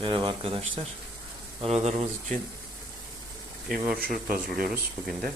Merhaba arkadaşlar. Aralarımız için imör şurup hazırlıyoruz bugün de.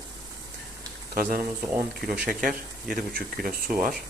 Kazanımızda 10 kilo şeker, 7,5 kilo su var.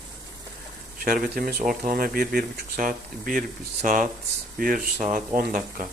Şerbetimiz ortalama 1-1,5 saat, 1 saat, 1 saat 10 dakika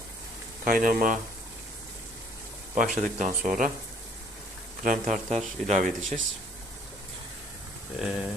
kaynama başladıktan sonra krem tartar ilave edeceğiz. Ee,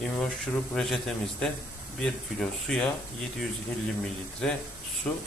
İmroş şurup reçetemizde 1 kilo suya 750 mililitre su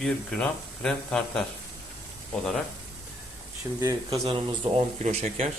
1 gram krem tartar olarak. Şimdi kazanımızda 10 kilo şeker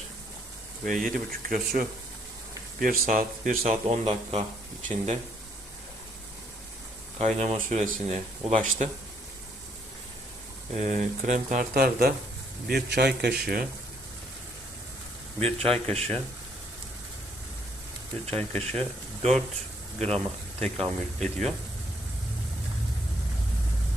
ve 7,5 kilo su 1 saat 1 saat 10 dakika içinde kaynama süresine ulaştı. Ee, krem tartar da bir çay kaşığı bir çay kaşığı bir çay kaşığı 4 grama tekamül ediyor.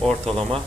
Ortalama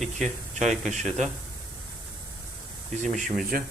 2 çay kaşığı da bizim işimizi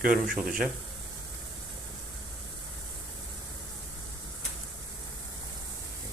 görmüş olacak.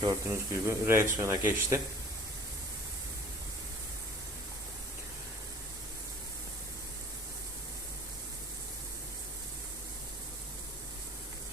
Gördüğünüz gibi reaksiyona geçti.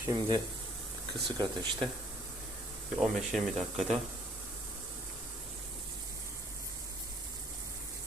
Şimdi kısık ateşte bir 15-20 dakikada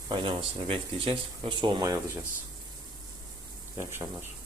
kaynamasını bekleyeceğiz ve soğumaya alacağız. İyi akşamlar.